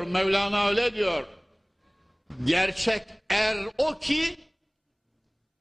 Mevlana öyle diyor. Gerçek er o ki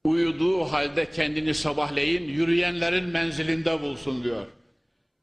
uyuduğu halde kendini sabahleyin yürüyenlerin menzilinde bulsun diyor.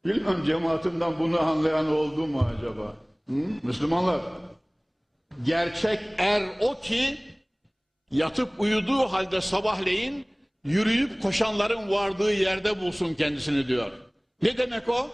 Bilmem cemaatimden bunu anlayan oldu mu acaba? Hı? Müslümanlar. Gerçek er o ki yatıp uyuduğu halde sabahleyin yürüyüp koşanların vardığı yerde bulsun kendisini diyor. Ne demek o?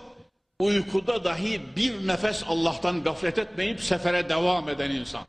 Uykuda dahi bir nefes Allah'tan gaflet etmeyip sefere devam eden insan.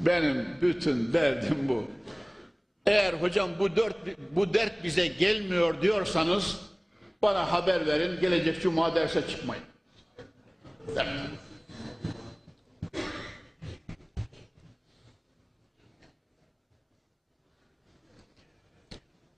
Benim bütün derdim bu. Eğer hocam bu dört bu dert bize gelmiyor diyorsanız bana haber verin. Gelecek cuma derse çıkmayın. Dert.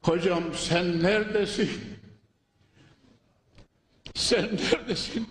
Hocam sen neredesin? Sen neredesin?